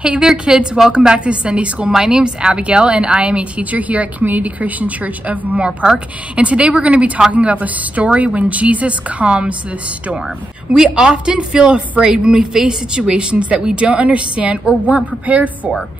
Hey there kids, welcome back to Sunday School. My name is Abigail and I am a teacher here at Community Christian Church of Moorpark. And today we're going to be talking about the story when Jesus calms the storm. We often feel afraid when we face situations that we don't understand or weren't prepared for.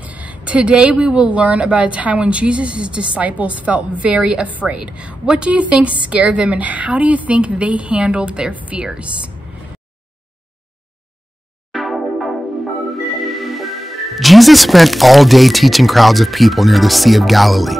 Today we will learn about a time when Jesus' disciples felt very afraid. What do you think scared them and how do you think they handled their fears? Jesus spent all day teaching crowds of people near the Sea of Galilee.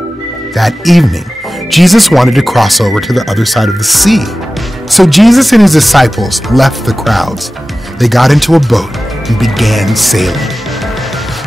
That evening, Jesus wanted to cross over to the other side of the sea. So Jesus and his disciples left the crowds. They got into a boat and began sailing.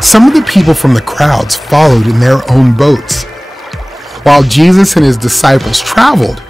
Some of the people from the crowds followed in their own boats. While Jesus and his disciples traveled,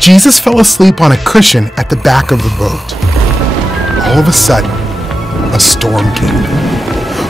Jesus fell asleep on a cushion at the back of the boat. All of a sudden, a storm came.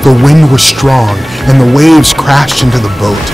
The wind was strong and the waves crashed into the boat.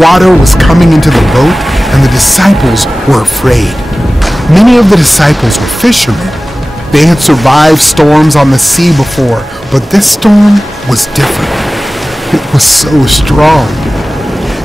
Water was coming into the boat and the disciples were afraid. Many of the disciples were fishermen. They had survived storms on the sea before, but this storm was different. It was so strong.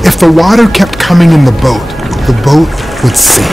If the water kept coming in the boat, the boat would sink.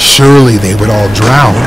Surely they would all drown.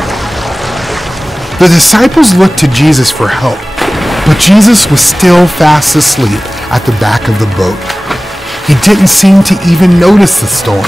The disciples looked to Jesus for help, but Jesus was still fast asleep at the back of the boat. He didn't seem to even notice the storm.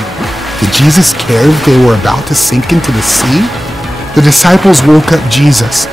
Did Jesus care if they were about to sink into the sea? The disciples woke up Jesus.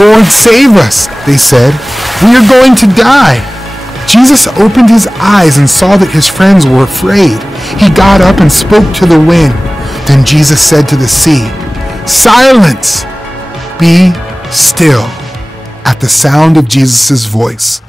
Lord, save us, they said. We are going to die. Jesus opened his eyes and saw that his friends were afraid. He got up and spoke to the wind. Then Jesus said to the sea, Silence! Be still. At the sound of Jesus' voice,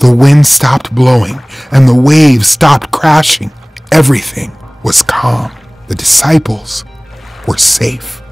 the wind stopped blowing and the waves stopped crashing. Everything was calm. The disciples were safe.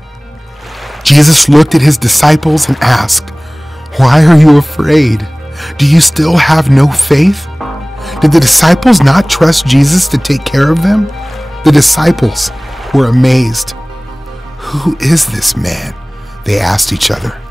Jesus looked at his disciples and asked, Why are you afraid? Do you still have no faith? Did the disciples not trust Jesus to take care of them? The disciples were amazed. Who is this man? They asked each other.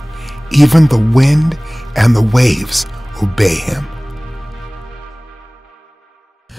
Even the wind and the waves obey him.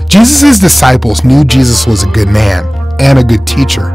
Jesus' disciples knew Jesus was a good man and a good teacher.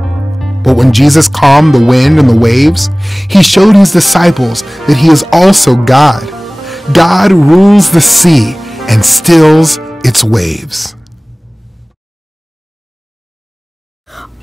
But when Jesus calmed the wind and the waves, he showed his disciples that he is also God. God rules the sea and stills its waves.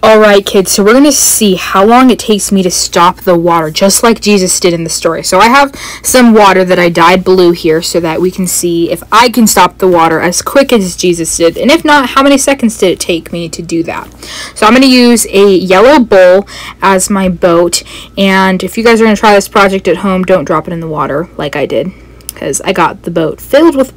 Alright kids, so we're going to see how long it takes me to stop the water, just like Jesus did in the story. So I have some water that I dyed blue here so that we can see if I can stop the water as quick as Jesus did. And if not, how many seconds did it take me to do that? So I'm going to use a yellow bowl as my boat. And if you guys are going to try this project at home, don't drop it in the water like I did. Because I got the boat filled with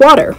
water.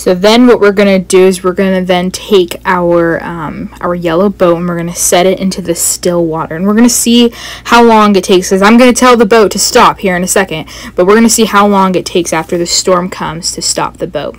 So then what we're going to do is we're going to then take our um, our yellow boat and we're going to set it into the still water. And we're going to see how long it takes. Because I'm going to tell the boat to stop here in a second. But we're going to see how long it takes after the storm comes to stop the boat.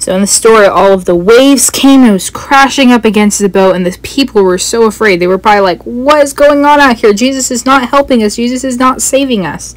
So in the story, all of the waves came and was crashing up against the boat, and the people were so afraid. They were probably like, What is going on out here? Jesus is not helping us. Jesus is not saving us.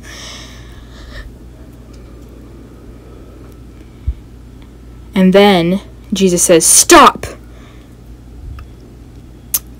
And then Jesus says, Stop!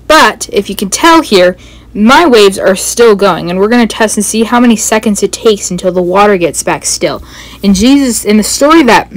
But if you can tell here, my waves are still going, and we're going to test and see how many seconds it takes until the water gets back still. And Jesus, in the story that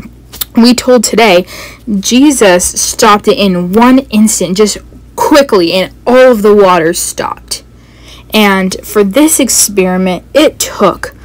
we told today, Jesus stopped it in one instant, just quickly, and all of the water stopped. And for this experiment, it took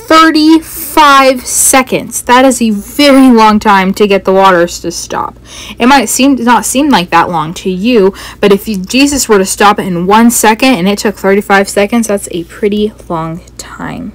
35 seconds. That is a very long time to get the waters to stop. It might seem not seem like that long to you, but if you, Jesus were to stop it in one second and it took 35 seconds, that's a pretty long time.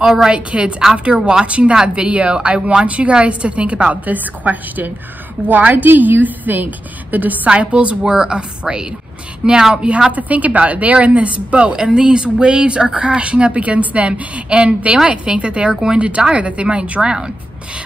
Alright kids, after watching that video, I want you guys to think about this question. Why do you think the disciples were afraid? Now, you have to think about it. They're in this boat and these waves are crashing up against them and they might think that they are going to die or that they might drown.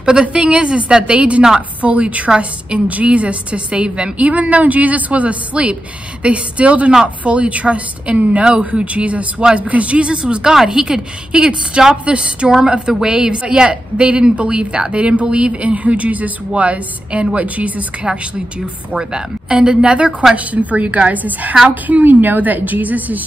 But the thing is, is that they did not fully trust in Jesus to save them. Even though Jesus was asleep, they still did not fully trust and know who Jesus was because Jesus was God. He could, he could stop the storm of the waves, but yet they didn't believe that. They didn't believe in who Jesus was and what Jesus could actually do for them. And another question for you guys is how can we know that Jesus is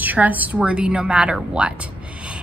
trustworthy no matter what?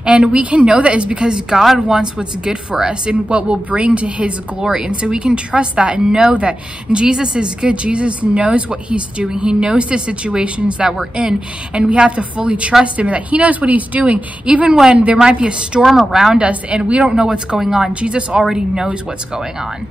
And we can know that is because God wants what's good for us and what will bring to his glory. And so we can trust that and know that Jesus is good. Jesus knows what he's doing. He knows the situations that we're in and we have to fully trust him that he knows what he's doing. Even when there might be a storm around us and we don't know what's going on, Jesus already knows what's going on.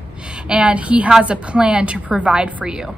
And he has a plan to provide for you.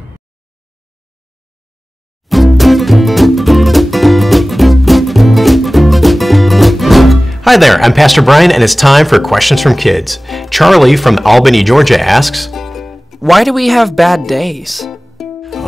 Hi there, I'm Pastor Brian, and it's time for questions from kids. Charlie from Albany, Georgia asks Why do we have bad days?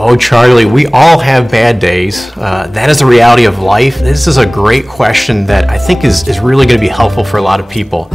Oh, Charlie, we all have bad days. Uh, that is the reality of life. This is a great question that I think is, is really going to be helpful for a lot of people.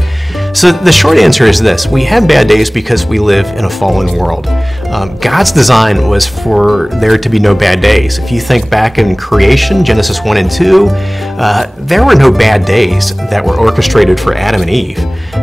So, the short answer is this we have bad days because we live in a fallen world. Um, God's design was for there to be no bad days. If you think back in creation, Genesis 1 and 2, uh, there were no bad days that were orchestrated for Adam and Eve.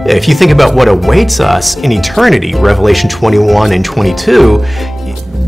If you think about what awaits us in eternity, Revelation 21 and 22,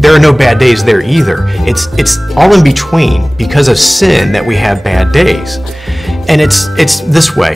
there are no bad days there either. It's it's all in between because of sin that we have bad days. And it's it's this way.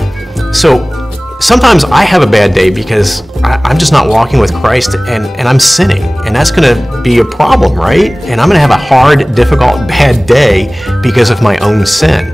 So sometimes I have a bad day because I, am just not walking with Christ and, and I'm sinning. And that's going to be a problem, right? And I'm going to have a hard, difficult, bad day because of my own sin.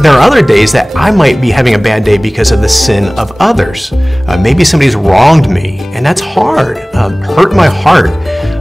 There are other days that I might be having a bad day because of the sin of others. Uh, maybe somebody's wronged me, and that's hard, um, hurt my heart.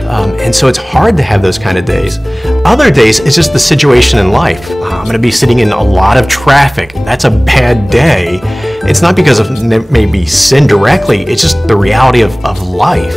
Um, and so it's hard to have those kind of days. Other days, it's just the situation in life. Uh, I'm going to be sitting in a lot of traffic. That's a bad day. It's not because of maybe sin directly, it's just the reality of, of life.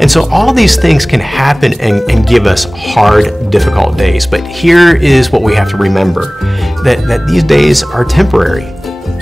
And so all these things can happen and, and give us hard, difficult days. But here is what we have to remember that, that these days are temporary.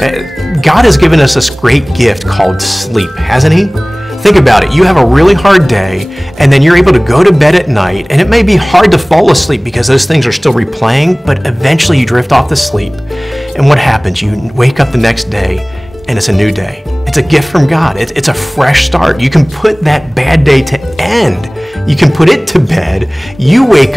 Uh, God has given us this great gift called sleep, hasn't He? Think about it. You have a really hard day, and then you're able to go to bed at night, and it may be hard to fall asleep because those things are still replaying, but eventually you drift off to sleep. And what happens? You wake up the next day, and it's a new day. It's a gift from God. It's a fresh start. You can put that bad day to end. You can put it to bed. You wake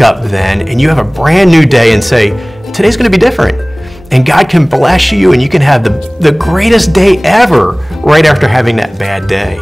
up then, and you have a brand new day and say, Today's going to be different and God can bless you and you can have the, the greatest day ever right after having that bad day.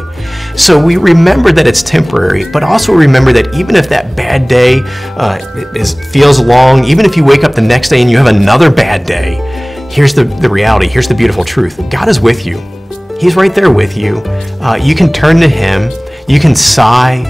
So we remember that it's temporary, but also remember that even if that bad day uh, is, feels long, even if you wake up the next day and you have another bad day, here's the, the reality, here's the beautiful truth God is with you. He's right there with you. Uh, you can turn to Him, you can sigh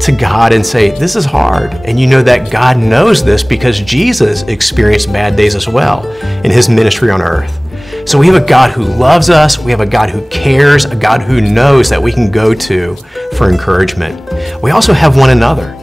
to God and say, This is hard. And you know that God knows this because Jesus experienced bad days as well in His ministry on earth. So we have a God who loves us, we have a God who cares, a God who knows that we can go to for encouragement. We also have one another.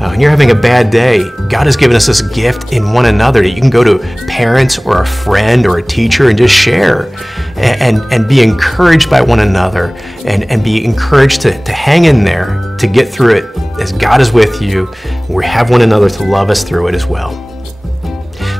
Uh, when you're having a bad day, God has given us this gift in one another that you can go to parents or a friend or a teacher and just share and, and, and be encouraged by one another and, and be encouraged to, to hang in there to get through it as God is with you. We have one another to love us through it as well.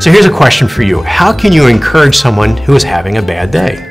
So here's a question for you How can you encourage someone who is having a bad day?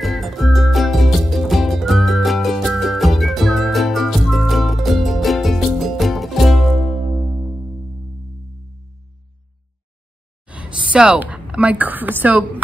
So, my so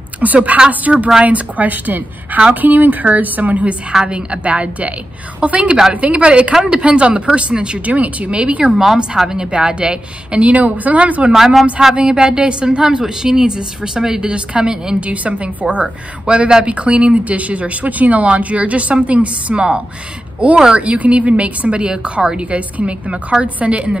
so, Pastor Brian's question How can you encourage someone who is having a bad day? Well, think about it. Think about it. It kind of depends on the person that you're doing it to. Maybe your mom's having a bad day. And, you know, sometimes when my mom's having a bad day, sometimes what she needs is for somebody to just come in and do something for her, whether that be cleaning the dishes or switching the laundry or just something small Or you can even make somebody a card. You guys can make them a card, send it in the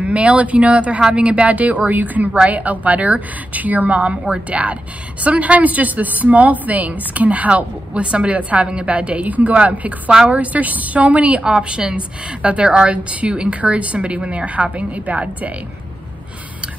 mail if you know that they're having a bad day, or you can write a letter to your mom or dad. Sometimes just the small things can help with somebody that's having a bad day. You can go out and pick flowers. There's so many options that there are to encourage somebody when they are having a bad day.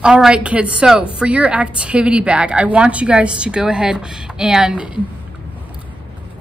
All right, kids, so for your activity bag, I want you guys to go ahead and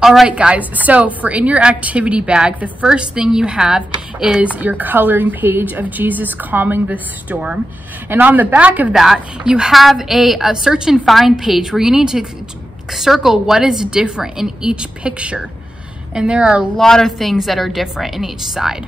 all right, guys, so for in your activity bag, the first thing you have is your coloring page of Jesus calming the storm. And on the back of that, you have a, a search and find page where you need to circle what is different in each picture. And there are a lot of things that are different in each side.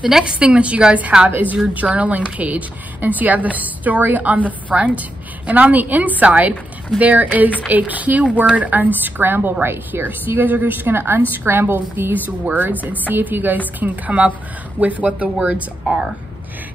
The next thing that you guys have is your journaling page. And so you have the story on the front. And on the inside, there is a keyword unscramble right here. So you guys are just gonna unscramble these words and see if you guys can come up with what the words are.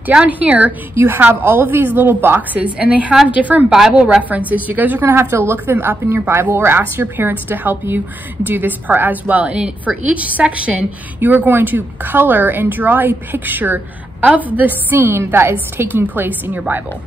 Down here, you have all of these little boxes and they have different Bible references. You guys are gonna have to look them up in your Bible or ask your parents to help you do this part as well. And for each section, you are going to color and draw a picture of the scene that is taking place in your Bible.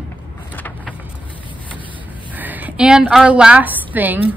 And our last thing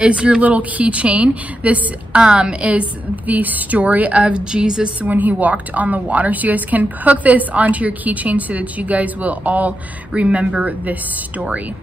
is your little keychain. This um, is the story of Jesus when he walked on the water. So you guys can hook this onto your keychain so that you guys will all remember this story.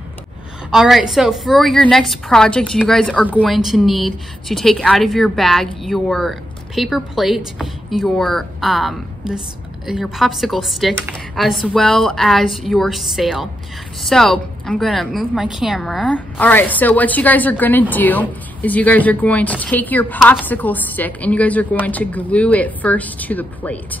All right, so for your next project, you guys are going to need to take out of your bag your paper plate, your um, this your popsicle stick as well as your sail. So I'm gonna move my camera. All right, so what you guys are gonna do is you guys are going to take your popsicle stick and you guys are going to glue it first to the plate.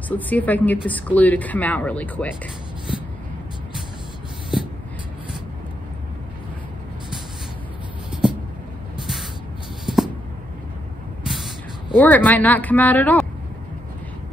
So let's see if I can get this glue to come out really quick. Or it might not come out at all.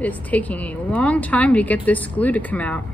It is taking a long time to get this glue to come out.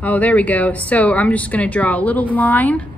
Oh, there we go. So I'm just gonna draw a little line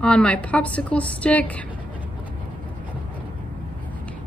on my popsicle stick.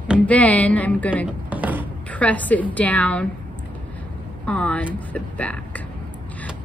And then I'm gonna press it down on the back.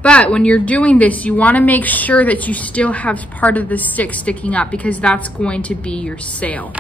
But when you're doing this, you wanna make sure that you still have part of the stick sticking up because that's going to be your sail.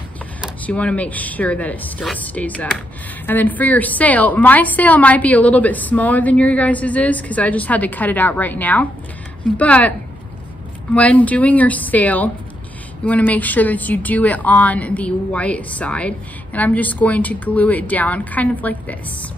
You wanna make sure that it still stays up. And then for your sail, my sail might be a little bit smaller than your guys's is because I just had to cut it out right now. But when doing your sail, you wanna make sure that you do it on the white side. And I'm just going to glue it down kind of like this.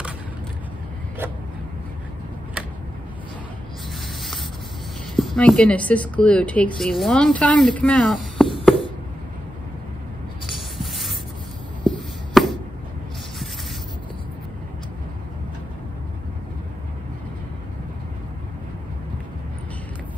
My goodness, this glue takes a long time to come out.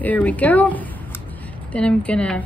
There we go. Then I'm gonna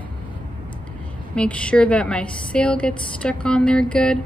make sure that my sail gets stuck on there good.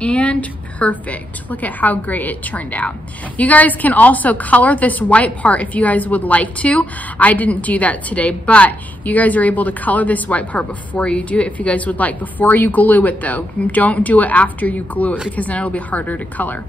And perfect. Look at how great it turned out. You guys can also color this white part if you guys would like to. I didn't do that today, but you guys are able to color this white part before you do it if you guys would like. Before you glue it though. Don't do it after you glue it because then it'll be harder to color.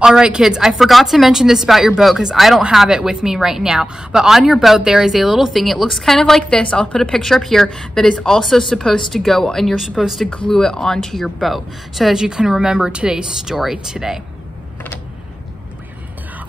All right, kids, I forgot to mention this about your boat because I don't have it with me right now. But on your boat, there is a little thing. It looks kind of like this. I'll put a picture up here that is also supposed to go and you're supposed to glue it onto your boat so that you can remember today's story today.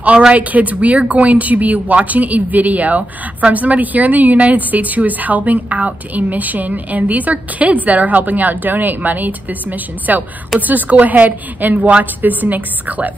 All right, kids, we are going to be watching a video from somebody here in the United States who is helping out a mission. And these are kids that are helping out donate money to this mission. So let's just go ahead and watch this next clip.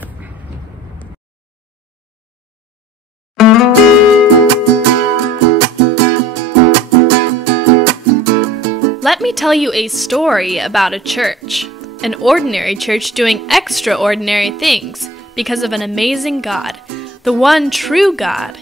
Let me tell you a story about a church. An ordinary church doing extraordinary things because of an amazing God, the one true God.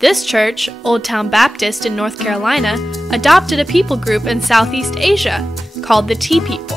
This church, Old Town Baptist in North Carolina, adopted a people group in Southeast Asia called the Tea People.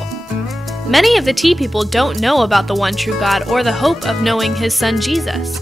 Many of the Tea People don't know about the one true God or the hope of knowing His Son Jesus.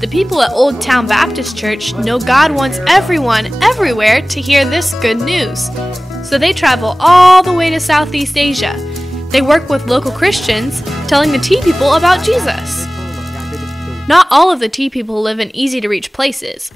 The people at Old Town Baptist Church know God wants everyone, everywhere, to hear this good news. So they travel all the way to Southeast Asia. They work with local Christians, telling the tea people about Jesus. Not all of the tea people live in easy to reach places.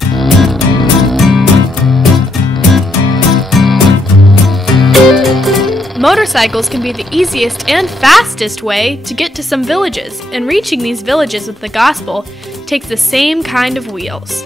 Motorcycles can be the easiest and fastest way to get to some villages, and reaching these villages with the gospel takes the same kind of wheels.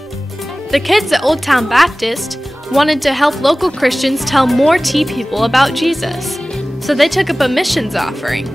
The kids at Old Town Baptist wanted to help local Christians tell more tea people about Jesus, so they took up a missions offering.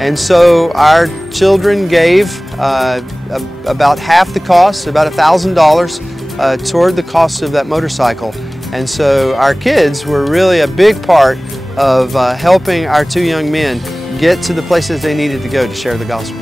And so our children gave about half the cost, about $1,000, uh, toward the cost of that motorcycle. And so our kids were really a big part of uh, helping our two young men get to the places they needed to go to share the gospel.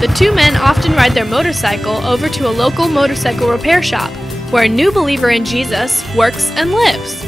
The two men often ride their motorcycle over to a local motorcycle repair shop where a new believer in Jesus works and lives.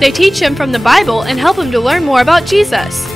They teach him from the Bible and help him to learn more about Jesus.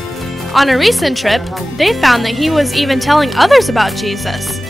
On a recent trip, they found that he was even telling others about Jesus,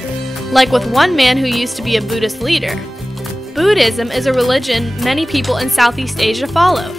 like with one man who used to be a Buddhist leader. Buddhism is a religion many people in Southeast Asia follow.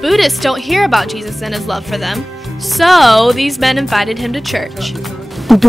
Buddhists don't hear about Jesus and his love for them, so these men invited him to church. He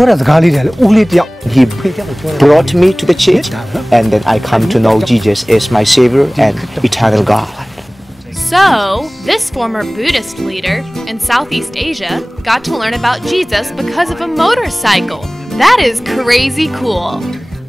brought me to the church, and then I come to know Jesus as my Savior and eternal God. So, this former Buddhist leader in Southeast Asia got to learn about Jesus because of a motorcycle. That is crazy cool.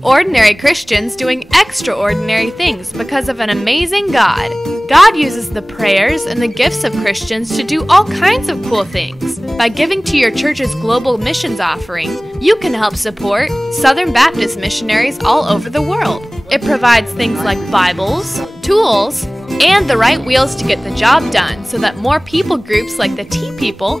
Ordinary Christians doing extraordinary things because of an amazing God. God uses the prayers and the gifts of Christians to do all kinds of cool things. By giving to your church's global missions offering, you can help support Southern Baptist missionaries all over the world. It provides things like Bibles, tools, and the right wheels to get the job done so that more people groups like the Tea People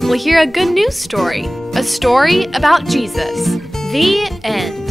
will hear a good news story. A story about Jesus. The end.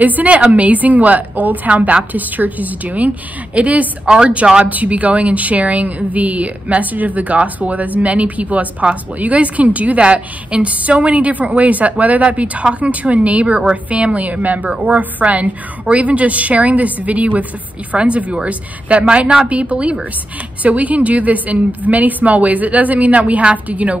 Isn't it amazing what Old Town Baptist Church is doing? It is our job to be going and sharing the message of the gospel with as many people as possible. You guys can do that in so many different ways, that whether that be talking to a neighbor or a family member or a friend, or even just sharing this video with friends of yours that might not be believers. So we can do this in many small ways. It doesn't mean that we have to, you know,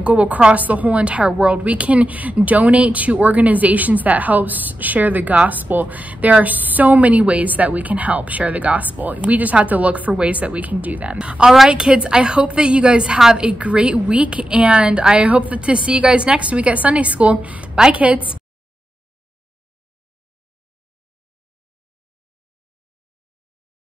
go across the whole entire world. We can donate to organizations that helps share the gospel there are so many ways that we can help share the gospel. We just have to look for ways that we can do them. All right, kids, I hope that you guys have a great week and I hope to see you guys next week at Sunday school. Bye, kids.